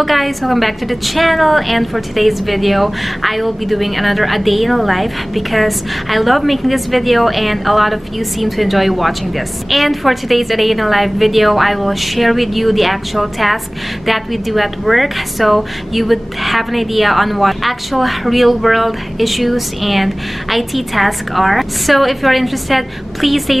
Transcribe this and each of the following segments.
hello guys. Welcome back to the channel. And for today's video i will be doing another a day in a life because i love making this video and a lot of you seem to enjoy watching this. And for today's a day in a life video i will share with you the actual task that we do at work so you would have an idea on what actual real world issues and it tasks are. So if you're interested please stay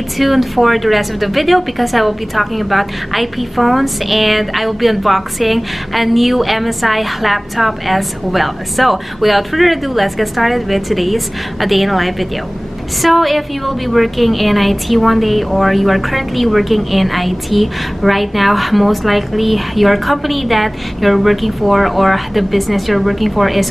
tuned for the rest of the video because i will be talking about ip phones and i will be unboxing a new MSI laptop as well. So without further ado, let's get started with today's uh, Day in Life video. So if you will be working in IT one day or you are currently working in IT right now, most likely your company that you're working for or the business you're working for is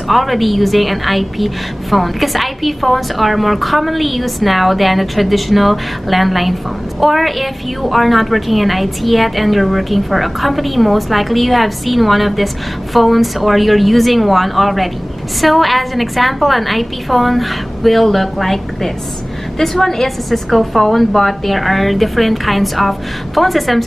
already using an IP phone because IP phones are more commonly used now than the traditional landline phones. Or if you are not working in IT yet and you're working for a company, most likely you have seen one of these phones or you're using one already. So as an example, an IP phone will look like this. This one is a Cisco phone, but there are different kinds of phone systems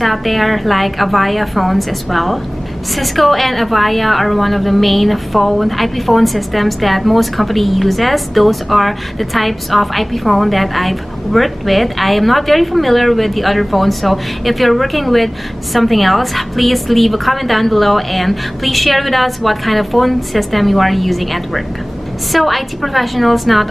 out there like Avaya phones as well. Cisco and Avaya are one of the main phone IP phone systems that most company uses. Those are the types of IP phone that I've worked with. I am not very familiar with the other phones, so if you're working with something else, please leave a comment down below and please share with us what kind of phone system you are using at work. So IT professionals not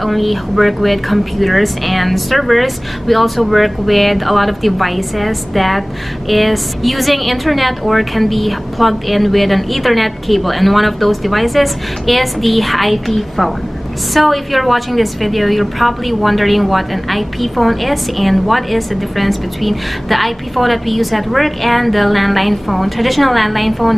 only work with computers and servers, we also work with a lot of devices that is using internet or can be plugged in with an ethernet cable and one of those devices is the IP phone. So if you're watching this video, you're probably wondering what an IP phone is and what is the difference between the IP phone that we use at work and the landline phone, traditional landline phone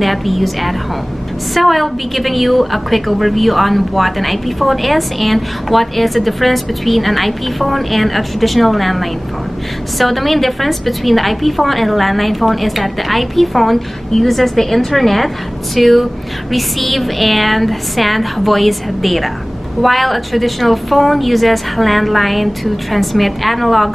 that we use at home. So I'll be giving you a quick overview on what an IP phone is and what is the difference between an IP phone and a traditional landline phone. So the main difference between the IP phone and the landline phone is that the IP phone uses the internet to receive and send voice data while a traditional phone uses landline to transmit analog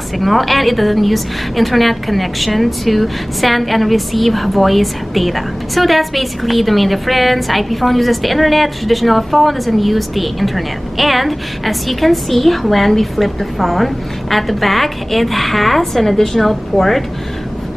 signal and it doesn't use internet connection to send and receive voice data. So that's basically the main difference. IP phone uses the internet, traditional phone doesn't use the internet. And as you can see when we flip the phone, at the back it has an additional port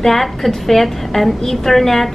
that could fit an ethernet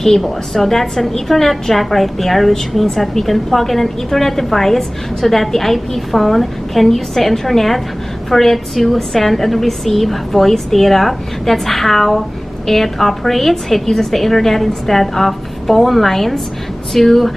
cable. So that's an ethernet jack right there which means that we can plug in an ethernet device so that the IP phone can use the internet for it to send and receive voice data. That's how it operates. It uses the internet instead of phone lines to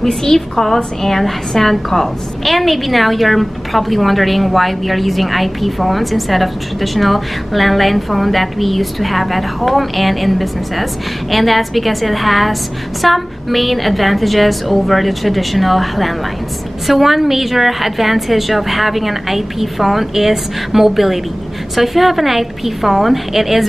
receive calls and send calls. And maybe now you're probably wondering why we are using IP phones instead of the traditional landline phone that we used to have at home and in businesses. And that's because it has some main advantages over the traditional landlines. So one major advantage of having an IP phone is mobility. So if you have an IP phone, it is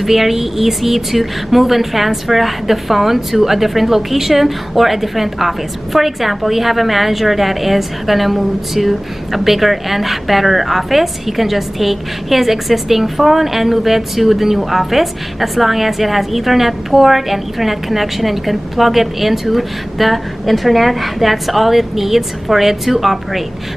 very easy to move and transfer the phone to a different location or a different office. For example, you have a manager that is gonna move to a bigger and better office. you can just take his existing phone and move it to the new office as long as it has ethernet port and ethernet connection and you can plug it into the internet. That's all it needs for it to operate.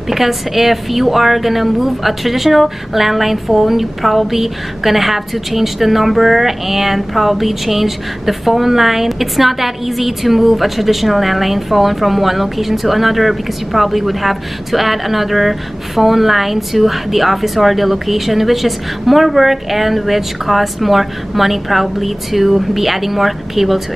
Because if you are gonna move a traditional landline phone, you probably probably gonna have to change the number and probably change the phone line. It's not that easy to move a traditional landline phone from one location to another because you probably would have to add another phone line to the office or the location which is more work and which costs more money probably to be adding more cable to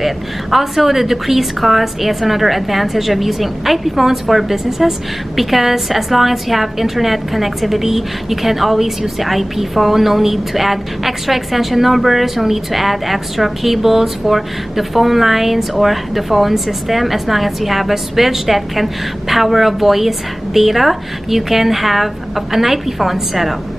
it. Also the decreased cost is another advantage of using IP phones for businesses because as long as you have internet connectivity you can always use the IP phone no need to add extra extension numbers no need to add extra cables for the phone lines or the phone system as long as you have a switch that can power a voice data you can have an IP phone setup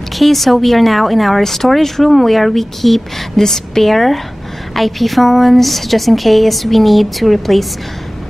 okay so we are now in our storage room where we keep the spare IP phones just in case we need to replace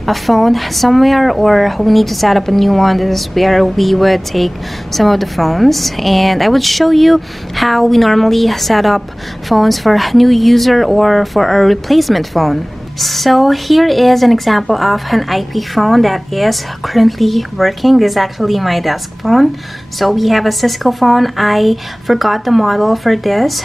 a phone somewhere or we need to set up a new one. This is where we would take some of the phones. And I would show you how we normally set up phones for a new user or for a replacement phone so here is an example of an IP phone that is currently working. This is actually my desk phone. So we have a Cisco phone. I forgot the model for this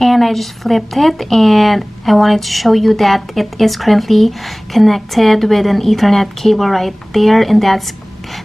and I just flipped it and I wanted to show you that it is currently connected with an ethernet cable right there and that's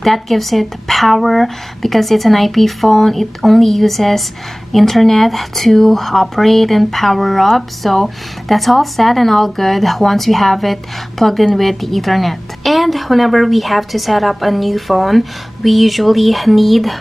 that gives it power because it's an IP phone. It only uses internet to operate and power up. So that's all set and all good once you have it plugged in with the ethernet. And whenever we have to set up a new phone we usually need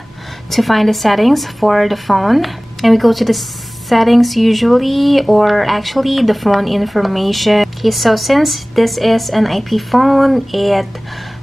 to find the settings for the phone. And we go to the settings usually or actually the phone information. Okay so since this is an IP phone it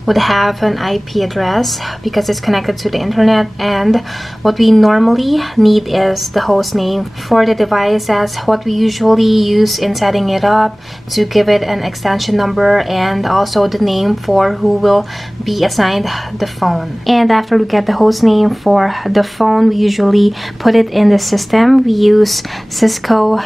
would have an IP address because it's connected to the internet and what we normally need is the host name for the device. As what we usually use in setting it up to give it an extension number and also the name for who will be assigned the phone. And after we get the host name for the phone we usually put it in the system. We use Cisco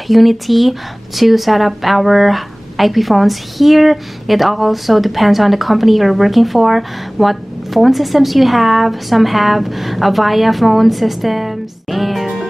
Unity to set up our IP phones here. It also depends on the company you're working for, what phone systems you have. Some have Avaya phone systems and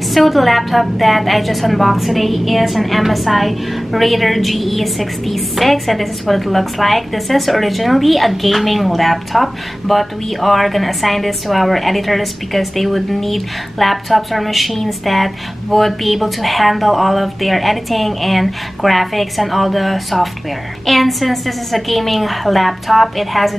So the laptop that I just unboxed today is an MSI Raider GE66 and this is what it looks like. This is originally a gaming laptop but we are gonna assign this to our editors because they would need laptops or machines that would be able to handle all of their editing and graphics and all the software. And since this is a gaming laptop, it has a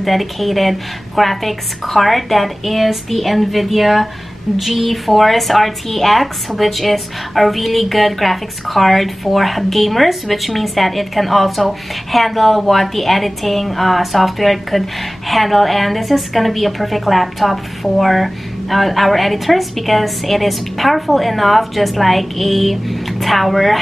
dedicated graphics card that is the NVIDIA GeForce RTX which is a really good graphics card for gamers which means that it can also handle what the editing uh, software could handle. And this is gonna be a perfect laptop for uh, our editors because it is powerful enough just like a tower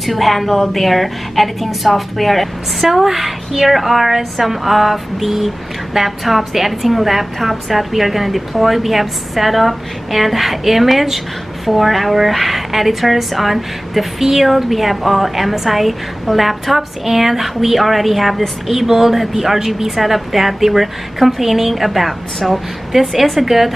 to handle their editing software. So here are some of the laptops the editing laptops that we are going to deploy. We have setup and image for our editors on the field. We have all MSI laptops and we already have disabled the RGB setup that they were complaining about. So this is a good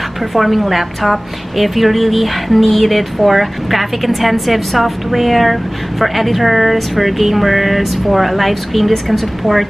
performing laptop if you really need it for graphic intensive software for editors for gamers for live stream. This can support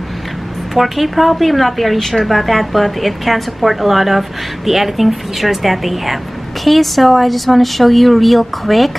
4K probably, I'm not very sure about that, but it can support a lot of the editing features that they have okay so I just want to show you real quick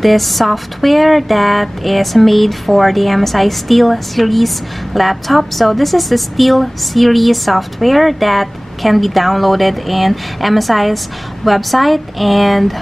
this software that is made for the MSI SteelSeries laptop. So this is the SteelSeries software that can be downloaded in MSI's website and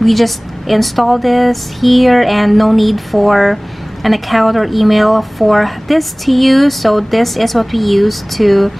we just install this here and no need for an account or email for this to use. So this is what we use to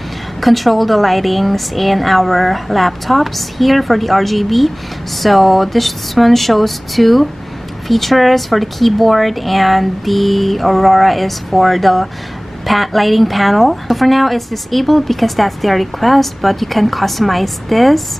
control the lightings in our laptops here for the RGB so this one shows two features for the keyboard and the Aurora is for the pa lighting panel. So for now it's disabled because that's their request but you can customize this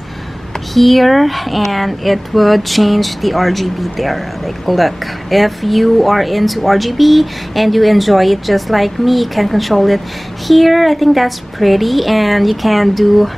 here and it would change the RGB there like look if you are into RGB and you enjoy it just like me you can control it here. I think that's pretty and you can do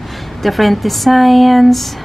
different designs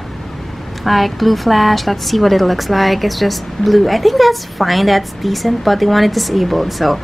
like blue flash. Let's see what it looks like. It's just blue. I think that's fine. That's decent but they want it disabled so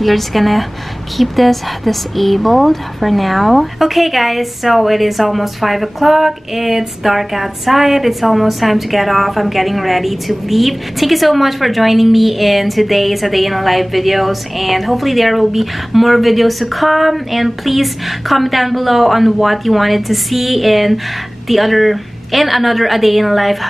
you're just gonna keep this disabled for now. Okay guys so it is almost five o'clock. It's dark outside. It's almost time to get off. I'm getting ready to leave. Thank you so much for joining me in today's a day in a life videos and hopefully there will be more videos to come. And please comment down below on what you wanted to see in the other in another a day in life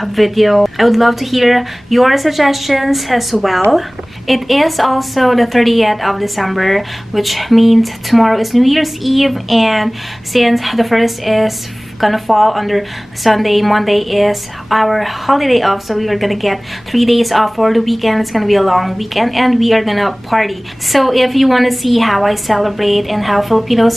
video. I would love to hear your suggestions as well. It is also the 30th of december which means tomorrow is new year's eve and since the first is gonna fall under Sunday. Monday is our holiday off, so we are gonna get three days off for the weekend. It's gonna be a long weekend, and we are gonna party. So if you want to see how I celebrate and how Filipinos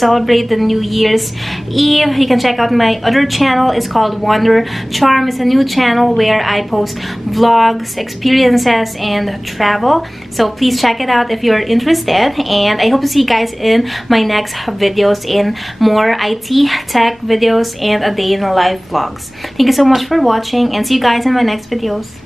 celebrate the New Year's Eve, you can check out my other channel. It's called Wonder Charm. It's a new channel where I post vlogs, experiences, and travel. So please check it out if you're interested. And I hope to see you guys in my next videos in more IT tech videos and a day in the life vlogs. Thank you so much for watching and see you guys in my next videos.